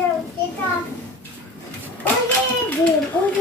で売ってた。オレーブオレ